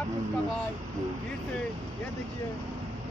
नया फुटका भाई, फिर से ये देखिए,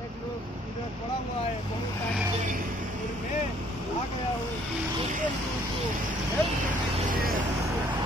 एक लोग इधर पड़ा हुआ है, बहुत सारे और मैं आ गया हूँ। उसको हेल्प करने के लिए,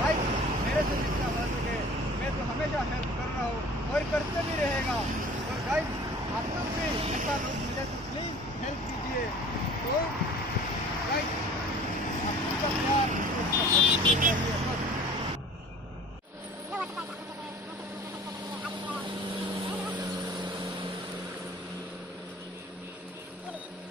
भाई, मेरे से जितना हो सके मैं तो हमेशा हेल्प